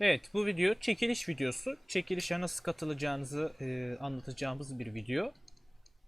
Evet bu video çekiliş videosu. Çekilişe nasıl katılacağınızı e, anlatacağımız bir video.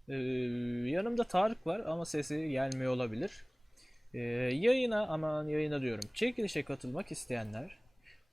E, yanımda Tarık var ama sesi gelmiyor olabilir. E, yayına aman yayına diyorum. Çekilişe katılmak isteyenler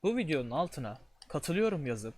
bu videonun altına katılıyorum yazıp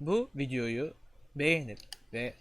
bu videoyu beğenip ve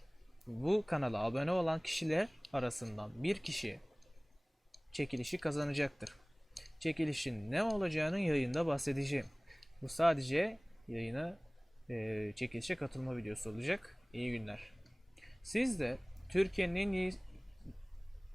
bu kanala abone olan kişiler arasından bir kişi çekilişi kazanacaktır. Çekilişin ne olacağının yayında bahsedeceğim. Bu sadece yayına e, çekilişe katılma videosu olacak. İyi günler. Siz de Türkiye'nin en iyi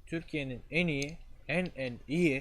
Türkiye'nin en iyi en en iyi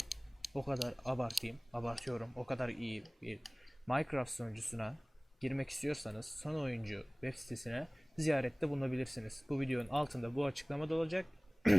o kadar abartayım abartıyorum o kadar iyi bir Minecraft sunucusuna girmek istiyorsanız son oyuncu web sitesine ziyarette bulunabilirsiniz. Bu videonun altında bu açıklamada olacak.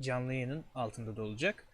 Canlı yayının altında da olacak.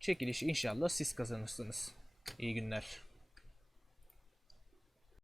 Çekilişi inşallah siz kazanırsınız. İyi günler.